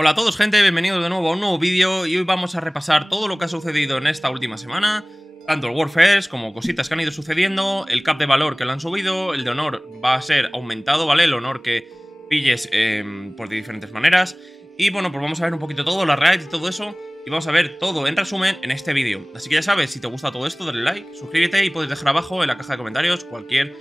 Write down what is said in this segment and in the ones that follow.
Hola a todos gente, bienvenidos de nuevo a un nuevo vídeo y hoy vamos a repasar todo lo que ha sucedido en esta última semana tanto el Warfares como cositas que han ido sucediendo, el cap de valor que lo han subido, el de honor va a ser aumentado, ¿vale? El honor que pilles eh, por diferentes maneras y bueno, pues vamos a ver un poquito todo, la raid y todo eso y vamos a ver todo en resumen en este vídeo. Así que ya sabes, si te gusta todo esto, dale like, suscríbete y puedes dejar abajo en la caja de comentarios cualquier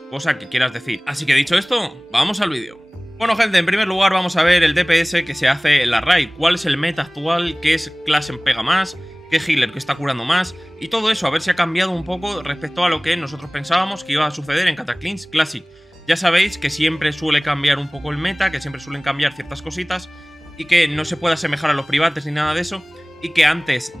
cosa que quieras decir. Así que dicho esto, vamos al vídeo. Bueno gente, en primer lugar vamos a ver el DPS que se hace en la raid, cuál es el meta actual, qué es clase pega más, qué healer que está curando más, y todo eso a ver si ha cambiado un poco respecto a lo que nosotros pensábamos que iba a suceder en Cataclysm Classic. Ya sabéis que siempre suele cambiar un poco el meta, que siempre suelen cambiar ciertas cositas, y que no se puede asemejar a los privates ni nada de eso, y que antes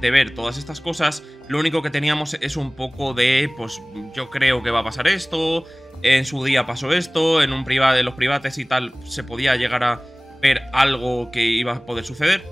de ver todas estas cosas, lo único que teníamos es un poco de, pues yo creo que va a pasar esto, en su día pasó esto, en un privado de los privates y tal se podía llegar a ver algo que iba a poder suceder.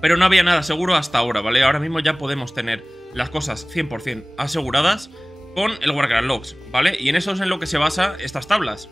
Pero no había nada seguro hasta ahora, ¿vale? Ahora mismo ya podemos tener las cosas 100% aseguradas con el Warcraft Logs, ¿vale? Y en eso es en lo que se basa estas tablas.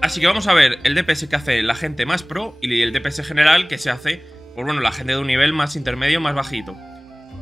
Así que vamos a ver el DPS que hace la gente más pro y el DPS general que se hace, pues bueno, la gente de un nivel más intermedio, más bajito.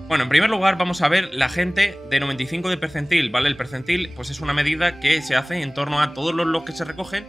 Bueno, en primer lugar vamos a ver la gente de 95 de percentil, ¿vale? El percentil pues es una medida que se hace en torno a todos los logs que se recogen,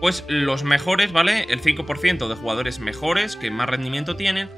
pues los mejores, ¿vale? El 5% de jugadores mejores, que más rendimiento tienen,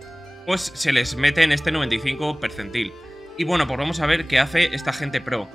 pues se les mete en este 95 percentil. Y bueno, pues vamos a ver qué hace esta gente pro.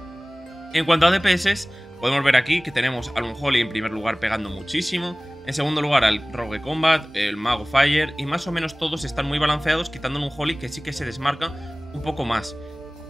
En cuanto a DPS, podemos ver aquí que tenemos a Holly en primer lugar pegando muchísimo, en segundo lugar al Rogue Combat, el Mago Fire, y más o menos todos están muy balanceados, quitando un Holly que sí que se desmarca un poco más.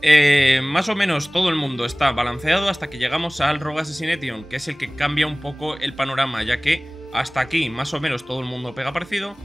Eh, más o menos todo el mundo está balanceado hasta que llegamos al Rogue Assassination, que es el que cambia un poco el panorama, ya que hasta aquí más o menos todo el mundo pega parecido,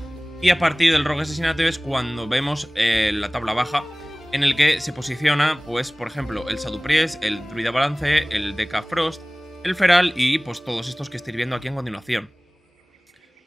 y a partir del Rogue Assassination es cuando vemos eh, la tabla baja, en el que se posiciona, pues, por ejemplo, el Sadupries, el Druida Balance, el Deca Frost, el Feral y, pues, todos estos que estoy viendo aquí en continuación.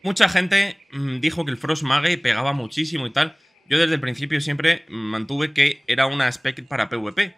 Mucha gente mm, dijo que el Frost Mage pegaba muchísimo y tal, yo desde el principio siempre mantuve que era una spec para PvP.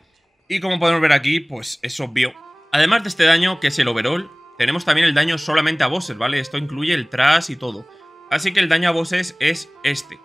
Y como podemos ver aquí, pues es obvio. Además de este daño, que es el overall, tenemos también el daño solamente a bosses, ¿vale? Esto incluye el trash y todo. Así que el daño a bosses es este.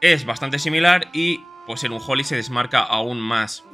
Es bastante similar y pues en un Holy se desmarca aún más.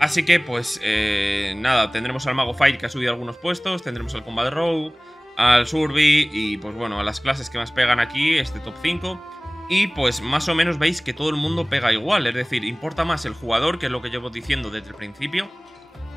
Así que pues eh, nada, tendremos al Mago Fight que ha subido algunos puestos, tendremos al Combat Rogue, al Survey y pues bueno, a las clases que más pegan aquí, este top 5. Y pues más o menos veis que todo el mundo pega igual, es decir, importa más el jugador, que es lo que llevo diciendo desde el principio,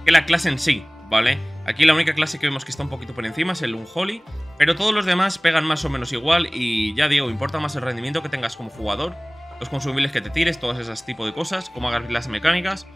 que la clase en sí, ¿vale? Aquí la única clase que vemos que está un poquito por encima es el Unholy, pero todos los demás pegan más o menos igual y ya digo, importa más el rendimiento que tengas como jugador, los consumibles que te tires, todas esas tipo de cosas, cómo hagas las mecánicas,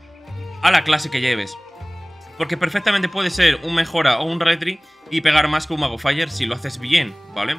a la clase que lleves. Porque perfectamente puede ser un mejora o un retri y pegar más que un Mago Fire si lo haces bien, ¿vale?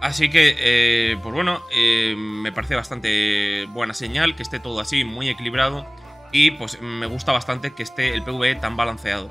Así que, eh, pues bueno, eh, me parece bastante buena señal que esté todo así, muy equilibrado. Y pues me gusta bastante que esté el PvE tan balanceado.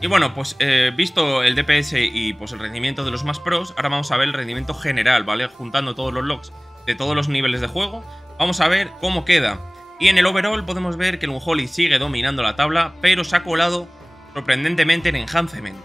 Y bueno, pues eh, visto el DPS y pues el rendimiento de los más pros, ahora vamos a ver el rendimiento general, ¿vale? Juntando todos los logs de todos los niveles de juego, vamos a ver cómo queda. Y en el overall podemos ver que el Unholy sigue dominando la tabla, pero se ha colado sorprendentemente en Enhancement.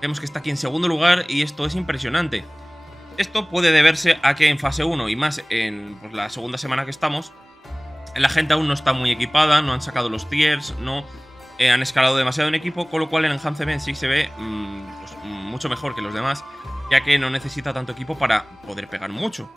Vemos que está aquí en segundo lugar y esto es impresionante. Esto puede deberse a que en fase 1 y más en pues, la segunda semana que estamos, la gente aún no está muy equipada, no han sacado los tiers, no eh, han escalado demasiado en equipo, con lo cual el Enhancement sí se ve mm, pues, mucho mejor que los demás, ya que no necesita tanto equipo para poder pegar mucho.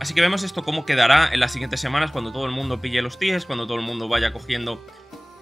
Así que vemos esto cómo quedará en las siguientes semanas cuando todo el mundo pille los tiers, cuando todo el mundo vaya cogiendo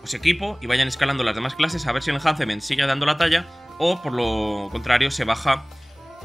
pues, equipo y vayan escalando las demás clases a ver si el Enhancement sigue dando la talla o por lo contrario se baja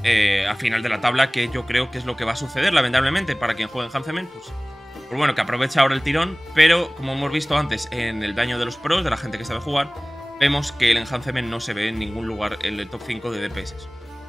eh, a final de la tabla, que yo creo que es lo que va a suceder, lamentablemente, para quien juegue en Hansemen, pues, pues bueno, que aproveche ahora el tirón, pero como hemos visto antes en el daño de los pros, de la gente que sabe jugar, vemos que el Enhancement no se ve en ningún lugar en el top 5 de DPS.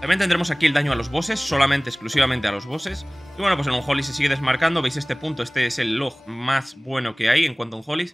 También tendremos aquí el daño a los bosses, solamente, exclusivamente a los bosses. Y bueno, pues en un Holly se sigue desmarcando, veis este punto, este es el log más bueno que hay en cuanto a un Holly.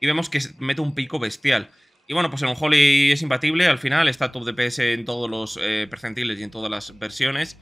Y vemos que mete un pico bestial. Y bueno, pues el Unholy es imbatible, al final está top DPS en todos los eh, percentiles y en todas las versiones.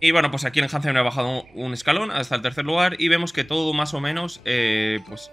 Y bueno, pues aquí el Hansen ha bajado un escalón hasta el tercer lugar y vemos que todo más o menos, eh, pues,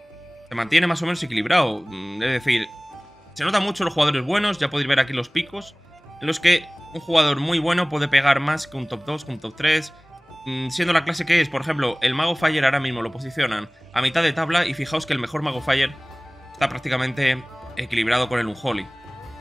se mantiene más o menos equilibrado. Mm, es decir, se nota mucho los jugadores buenos, ya podéis ver aquí los picos, en los que un jugador muy bueno puede pegar más que un top 2, que un top 3, mm, siendo la clase que es, por ejemplo, el Mago Fire ahora mismo lo posicionan a mitad de tabla y fijaos que el mejor Mago Fire está prácticamente equilibrado con el Unholy.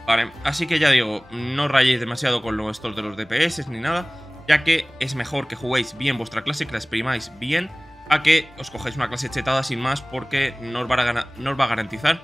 Vale, así que ya digo, no rayéis demasiado con estos de los DPS ni nada, ya que es mejor que juguéis bien vuestra clase, que la exprimáis bien, a que os cojáis una clase chetada sin más porque no va a no os va a garantizar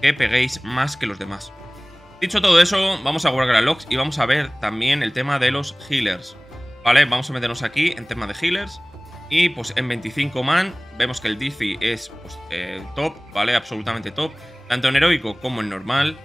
que peguéis más que los demás. Dicho todo eso, vamos a guardar logs y vamos a ver también el tema de los healers. ¿Vale? Vamos a meternos aquí en tema de healers. Y pues en 25 man vemos que el Diffie es pues, top, ¿vale? Absolutamente top. Tanto en heroico como en normal.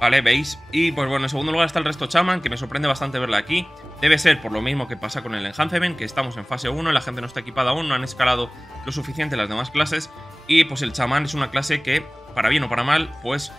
¿Vale? ¿Veis? Y pues bueno, en segundo lugar está el resto Chaman, que me sorprende bastante verla aquí. Debe ser por lo mismo que pasa con el Enhancement, que estamos en fase 1, la gente no está equipada aún, no han escalado lo suficiente las demás clases. Y pues el Chaman es una clase que, para bien o para mal, pues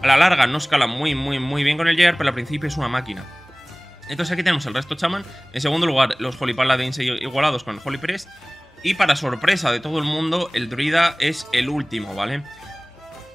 a la larga no escala muy, muy, muy bien con el Jair, pero al principio es una máquina. Entonces aquí tenemos el resto Chaman. En segundo lugar, los Holy Paladins igualados con el Holy Priest. Y para sorpresa de todo el mundo, el druida es el último, ¿vale?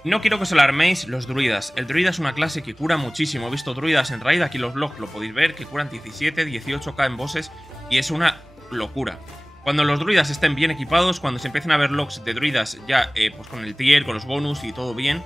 No quiero que os alarméis los druidas. El druida es una clase que cura muchísimo. He visto druidas en raid, aquí los logs lo podéis ver, que curan 17, 18k en bosses. Y es una locura. Cuando los druidas estén bien equipados, cuando se empiecen a ver logs de druidas ya eh, pues con el tier, con los bonus y todo bien,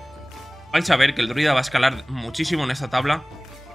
vais a ver que el druida va a escalar muchísimo en esta tabla.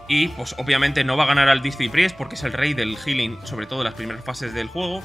Y pues obviamente no va a ganar al Disney Priest porque es el rey del healing, sobre todo en las primeras fases del juego.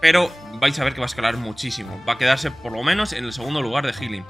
Pero vais a ver que va a escalar muchísimo. Va a quedarse por lo menos en el segundo lugar de healing.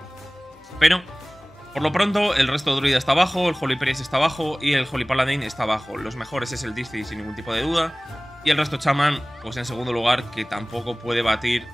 Pero, por lo pronto, el resto de druida está abajo, el Holy Priest está abajo y el Holy Paladin está abajo. Los mejores es el Disney sin ningún tipo de duda. Y el resto Chaman, pues en segundo lugar, que tampoco puede batir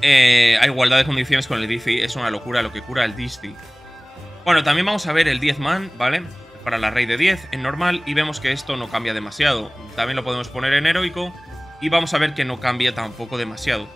eh, a igualdad de condiciones con el Disney. Es una locura lo que cura el Disney. Bueno, también vamos a ver el 10 man, ¿vale? Para la rey de 10 en normal y vemos que esto no cambia demasiado. También lo podemos poner en heroico y vamos a ver que no cambia tampoco demasiado.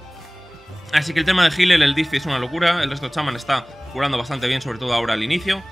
Así que el tema de healer, el Diffie es una locura, el resto de Chaman está curando bastante bien, sobre todo ahora al inicio.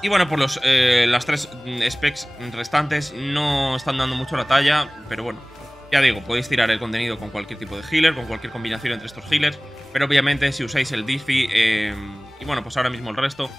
Y bueno, por los, eh, las tres mm, specs restantes no están dando mucho la talla, pero bueno, ya digo, podéis tirar el contenido con cualquier tipo de healer, con cualquier combinación entre estos healers, pero obviamente si usáis el Diffie eh, y bueno, pues ahora mismo el resto,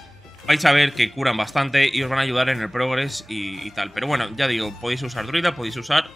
vais a ver que curan bastante y os van a ayudar en el progress y, tal. Pero bueno, ya digo, podéis usar druida, podéis usar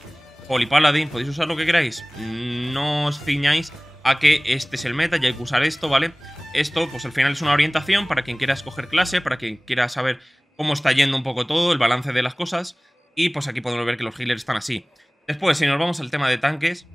Holy Paladin, podéis usar lo que queráis. No os ciñáis a que este es el meta y hay que usar esto, ¿vale? Esto, pues al final es una orientación para quien quiera escoger clase, para quien quiera saber cómo está yendo un poco todo, el balance de las cosas. Y pues aquí podemos ver que los healers están así. Después, si nos vamos al tema de tanques,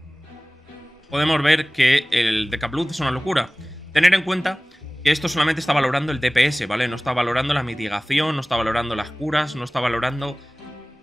podemos ver que el Decablood es una locura. Tener en cuenta esto solamente está valorando el DPS, ¿vale? No está valorando la mitigación, no está valorando las curas, no está valorando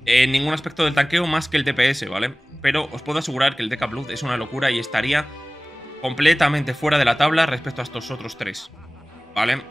eh, ningún aspecto del tanqueo más que el DPS, ¿vale? Pero os puedo asegurar que el Deca Blood es una locura y estaría completamente fuera de la tabla respecto a estos otros tres, ¿vale?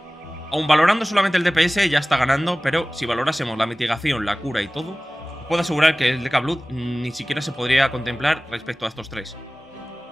Aún valorando solamente el DPS ya está ganando, pero si valorásemos la mitigación, la cura y todo, os puedo asegurar que el Deca Blood ni siquiera se podría contemplar respecto a estos tres,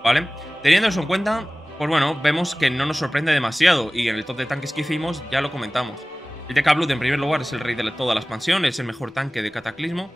¿vale? Teniendo eso en cuenta, pues bueno, vemos que no nos sorprende demasiado y en el top de tanques que hicimos ya lo comentamos. El de Blood en primer lugar es el rey de toda la expansión, es el mejor tanque de Cataclismo.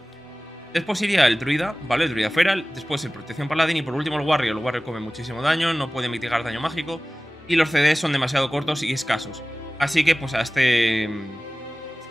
Después iría el Druida, ¿vale? El Druida Feral, después el Protección Paladín y por último el Warrior. El Warrior come muchísimo daño, no puede mitigar daño mágico y los CDs son demasiado cortos y escasos. Así que pues a este...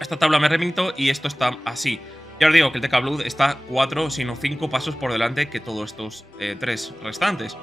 Esta tabla me remito y esto está así. Ya os digo que el Deca Blood está 4, sino 5 pasos por delante que todos estos eh, tres restantes.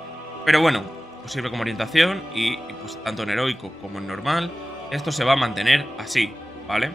Pero bueno, pues sirve como orientación y, pues tanto en heroico como en normal, esto se va a mantener así, ¿vale?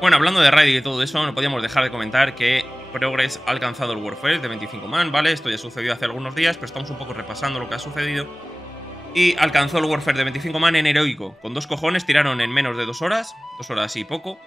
Bueno, hablando de raid y todo eso, no podíamos dejar de comentar que Progress ha alcanzado el Warfare de 25 man, ¿vale? Esto ya sucedió hace algunos días, pero estamos un poco repasando lo que ha sucedido. Y alcanzó el Warfare de 25 man en heroico. Con dos cojones tiraron en menos de dos horas, dos horas y poco.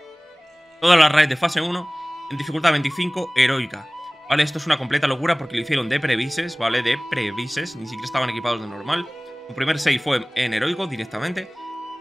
Todas las raids de fase 1 en dificultad 25 heroica. ¿Vale? Esto es una completa locura porque lo hicieron de previses, ¿vale? De previses, ni siquiera estaban equipados de normal. Su primer save fue en heroico directamente.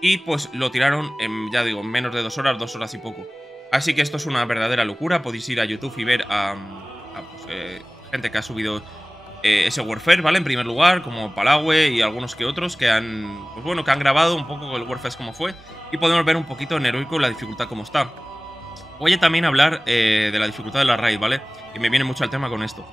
Y pues lo tiraron en, ya digo, menos de dos horas, dos horas y poco. Así que esto es una verdadera locura. Podéis ir a YouTube y ver a, pues, eh, gente que ha subido eh, ese Warfare, ¿vale? En primer lugar, como Palawe y algunos que otros que han, pues bueno, que han grabado un poco el Warfare como fue. Y podemos ver un poquito en heroico la dificultad como está. Voy a también hablar eh, de la dificultad de la raid, ¿vale? Que me viene mucho al tema con esto.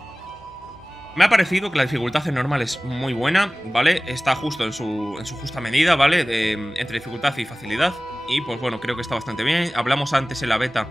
Me ha parecido que la dificultad en normal es muy buena, ¿vale? Está justo en su, en su justa medida, ¿vale? De, entre dificultad y facilidad. Y pues bueno, creo que está bastante bien. Hablamos antes en la beta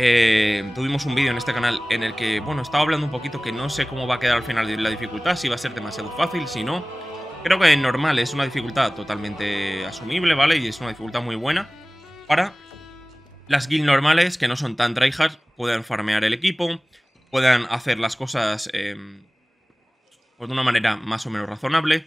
eh, tuvimos un vídeo en este canal en el que, bueno, estaba hablando un poquito que no sé cómo va a quedar al final la dificultad, si va a ser demasiado fácil, si no. Creo que normal es una dificultad totalmente asumible, ¿vale? Y es una dificultad muy buena para las guild normales que no son tan tryhard, puedan farmear el equipo, puedan hacer las cosas em, pues de una manera más o menos razonable.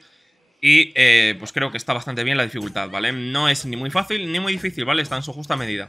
Y eh, pues creo que está bastante bien la dificultad, ¿vale? No es ni muy fácil ni muy difícil, ¿vale? Está en su justa medida.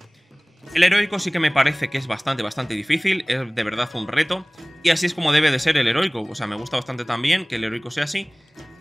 El heroico sí que me parece que es bastante, bastante difícil, es de verdad un reto, y así es como debe de ser el heroico, o sea, me gusta bastante también que el heroico sea así,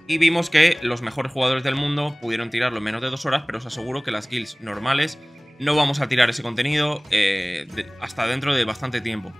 y vimos que los mejores jugadores del mundo pudieron tirarlo en menos de dos horas, pero os aseguro que las guilds normales no vamos a tirar ese contenido eh, hasta dentro de bastante tiempo.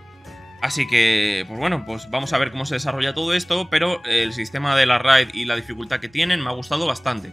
Así que, pues bueno, pues vamos a ver cómo se desarrolla todo esto, pero el sistema de la raid y la dificultad que tienen me ha gustado bastante.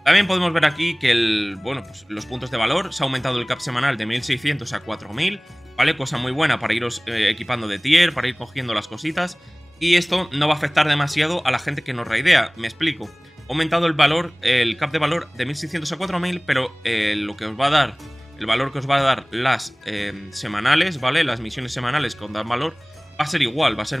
También podemos ver aquí que el, bueno, pues los puntos de valor, se ha aumentado el cap semanal de 1600 a 4000, ¿vale? Cosa muy buena para iros eh, equipando de tier, para ir cogiendo las cositas. Y esto no va a afectar demasiado a la gente que nos raidea, me explico. Aumentado el valor, el cap de valor de 1600 a 4000, pero eh, lo que os va a dar, el valor que os va a dar las eh, semanales, ¿vale? Las misiones semanales que os dan valor, va a ser igual, va a ser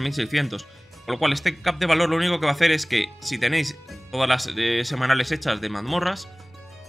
1600. Con lo cual, este cap de valor lo único que va a hacer es que si tenéis todas las eh, semanales hechas de mazmorras,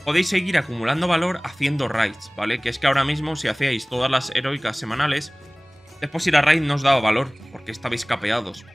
podéis seguir acumulando valor haciendo raids, ¿vale? Que es que ahora mismo, si hacíais todas las heroicas semanales, después ir a raid no os daba valor, porque estabais capeados.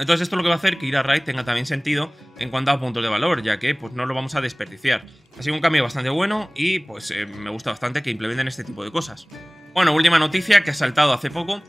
Entonces esto lo que va a hacer que ir a raid tenga también sentido en cuanto a puntos de valor, ya que pues no lo vamos a desperdiciar. Ha sido un cambio bastante bueno y pues eh, me gusta bastante que implementen este tipo de cosas. Bueno, última noticia que ha saltado hace poco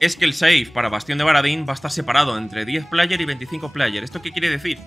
es que el save para Bastión de Baradín va a estar separado entre 10 player y 25 player. ¿Esto qué quiere decir?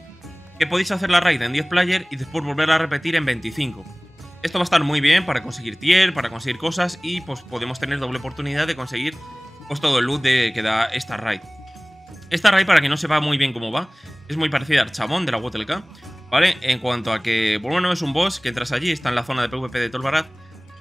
Que podéis hacer la raid en 10 player y después volver a repetir en 25. Esto va a estar muy bien para conseguir tier, para conseguir cosas y pues podemos tener doble oportunidad de conseguir pues todo el loot de, que da esta raid. Esta raid, para que no sepa muy bien cómo va, es muy parecida al Chabón de la WTLK, ¿vale? En cuanto a que, bueno, es un boss que entras allí, está en la zona de PvP de Tolbarat,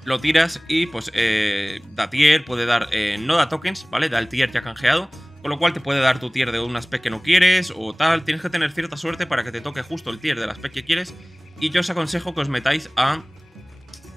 lo tiras y pues eh, da tier, puede dar, eh, no da tokens, ¿vale? Da el tier ya canjeado, con lo cual te puede dar tu tier de un aspect que no quieres o tal. Tienes que tener cierta suerte para que te toque justo el tier del aspect que quieres. Y yo os aconsejo que os metáis a,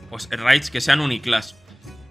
pues, raids que sean uniclass,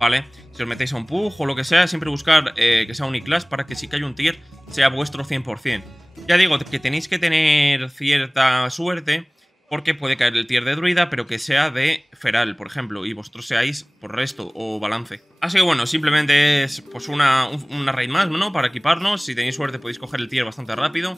¿vale? Si os metéis a un pug o lo que sea, siempre buscar eh, que sea uniclass para que si hay un tier sea vuestro 100%. Ya digo que tenéis que tener cierta suerte porque puede caer el tier de druida, pero que sea de feral, por ejemplo, y vosotros seáis por resto o balance. Así que bueno, simplemente es pues una, una raid más, ¿no? Para equiparnos, si tenéis suerte podéis coger el tier bastante rápido.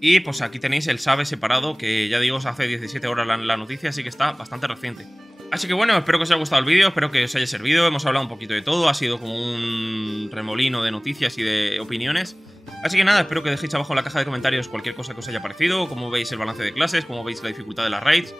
Y pues aquí tenéis el sabe separado, que ya digo, hace 17 horas la noticia, así que está bastante reciente. Así que bueno, espero que os haya gustado el vídeo, espero que os haya servido, hemos hablado un poquito de todo, ha sido como un remolino de noticias y de opiniones. Así que nada, espero que dejéis abajo en la caja de comentarios cualquier cosa que os haya parecido, cómo veis el balance de clases, cómo veis la dificultad de las raids.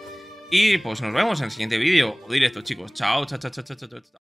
Y pues nos vemos en el siguiente vídeo o directo, chicos. Chao, chao, chao, chao, chao, chao.